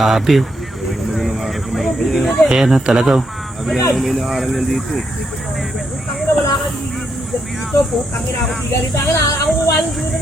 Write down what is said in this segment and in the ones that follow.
Grabe oh. Ayan na talaga oh. Sabi yung may naharang yan dito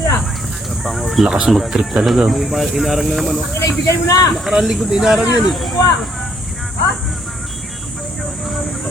na. Lakas mag-trip talaga oh. Inarang na naman oh. Na, ibigay mo na. Nakaraan lingkod inarang yan eh.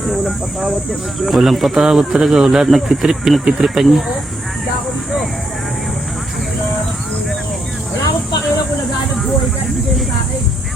Walang patawat yan. Walang patawad talaga oh. Lahat nagtitrip, pinagtitripan niya. Wala akong pakialam kung naghahanap buhay ka. Ibigay mo sa akin.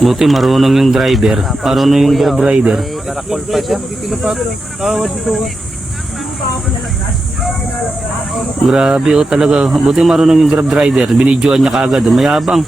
Buti marunong yung driver. Marunong yung grab rider. Barakol pa siya. Tawad dito. Grabe oh talaga. Buti marunong yung grab driver. Binidyoan niya kagad. Mayabang.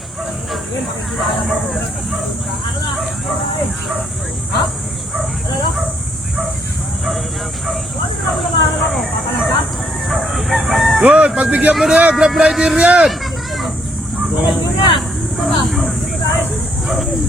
Pagbigyan mo na yan. Grab rider yan.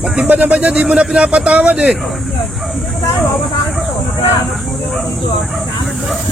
Pati ba naman yan? Di mo na pinapatawad eh.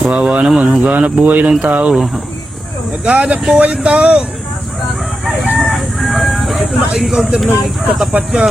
Wawa naman. Huganap buhay lang tao. Naghahanap buhay yung tao. At ito naka-encounter nung katapat niya.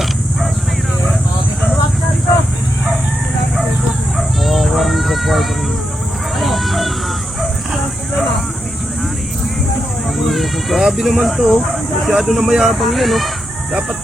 Grabe naman to. oh. Masyado na mayabang yan. Oh. Dapat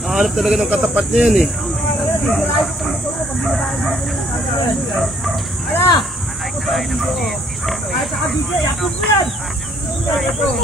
nakahanap talaga ng katapat niya yan eh. Ala! Ay, saka DJ, yakot mo yan! Oo,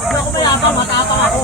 Hindi ako mayabang, matapang ako.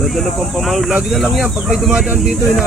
Dala pang pamahal. Lagi na lang yan. Pag may dumadaan dito, eh, na...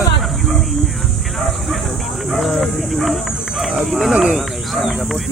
Lagi na lang eh.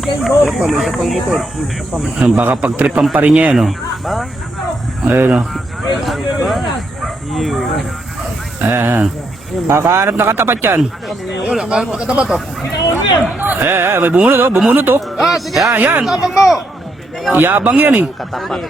Yan pa, may isa pang motor. Baka pagtripan pa rin niya yan oh. Ayun oh. Ayan. Kakahanap na katapat yan. Ayun, nakahanap na katapat oh. Ayan, ayan, may bumunot oh, bumunot oh. Ah, sige! Yan, yan. Tapang mo! Yabang yan eh.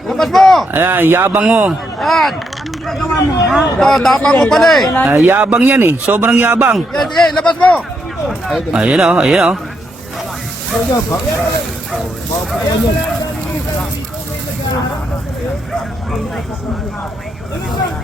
Labas mo! Ayan, yabang mo. Yan! Ito, tapang mo pala eh. Ah, yabang yan eh. Sobrang yabang. Yan, sige, labas mo! Ayan oh, ayan oh.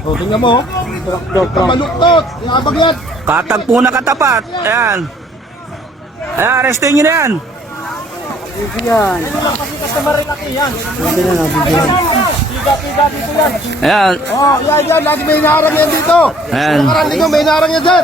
Oh, tingnan mo. Kamaluktot! Yabang yan! Katagpo na katapat. Ayan. Ayan, arrestin nyo na yan. Ayan. Oh, yan, yan. Lagi may naharang yan dito. Ayan. Nakaraan linggo, may naharang yan, sir.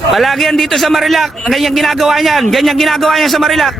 Palagi yan dito sa Marilac. Ganyan ginagawa niyan. Ganyan ginagawa niyan sa Marilac.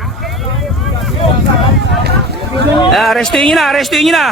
Ah, arrestin nyo na, arrestin nyo na.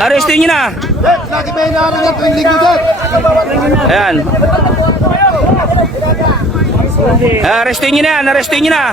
Arrestin nyo na. Lagi may naharang yan tuwing linggo, sir. Ayan. Ah, arrestin nyo na yan, arrestin nyo na.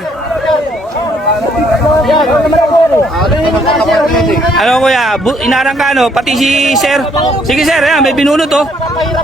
Ano kuya, bu- inarang ka ano, pati si sir. Sige sir, ayan, may binunot oh.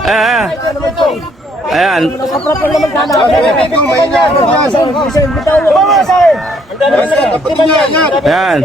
Ayan. Ayan. Ayan.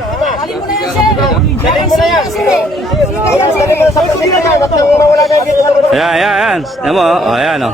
Ayan, ayan, ayan. Ayan mo, oh, ayan oh.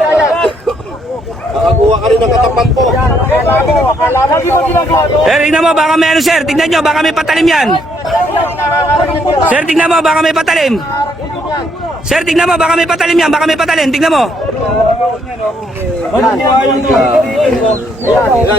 Nakakuha ka rin ng katapat po. Sir, tignan mo, baka ano sir, tignan nyo, baka may patalim yan. Sir, tignan mo, baka may patalim. Sir, tignan mo, baka may patalim yan, baka may patalim, tignan mo. Yan,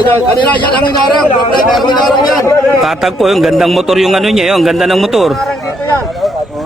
yan. Kanina, yan ang hinarang. Grab rider, hinarang yan. Tatagpo yung gandang motor yung ano niya, yung ganda ng motor.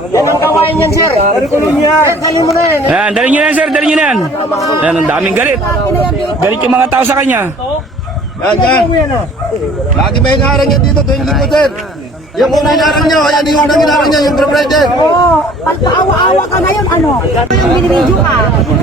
Yan ang kawain yan, sir. Ano ko yan? Dali mo na yan. Ayan, dali na yan sir, dali nyo na yan. Ayan, ang daming galit. Galit yung mga tao sa kanya. Yan, yan. Lagi may hinarang yan dito tuwing linggo, sir. Yung unang hinarang niya, ayan yung unang hinarang niya, yung grab rider. Oo, pagpaawa-awa ka ngayon, ano? Yung binibidyo ka.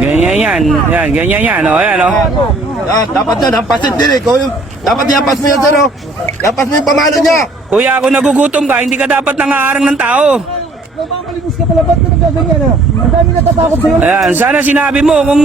Ganyan yan, yan, ganyan yan, oh, ayan oh. Yan, dapat yan, hampasin din eh. Kung yung, dapat ihampas mo yan, sir, oh. Hampas mo yung pamalo niya. Kuya, kung nagugutom ka, hindi ka dapat nangaarang ng tao. Mamalimos ka pala, ba't ka nagkaganyan ah? Ang dami natatakot sa'yo. Ayan, sana sinabi mo kung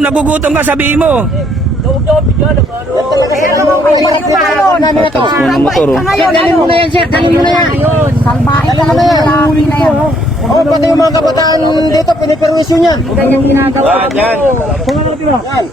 nagugutom ka, sabihin mo. Huwag niyo Tatakbo ng motor oh. Ngayon, dalhin mo na yan, sir. Dalhin mo na yan. Salbahin ka lang yung lalaki na yan. Oh, pati yung mga kabataan dito, piniperwisyon yan. Ganyan ginagawa. Yan, yan.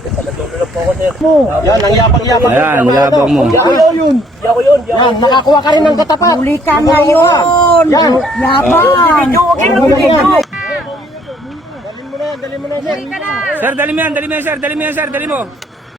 Yan, ang yapang-yapang. Ayan, yabang mo. Yan, nakakuha ka rin ng katapat. Huli ka ngayon. Yan. Yabang. Huli na. Sir, dali mo yan, dali mo yan, sir. Dali mo yan, sir. Dali mo.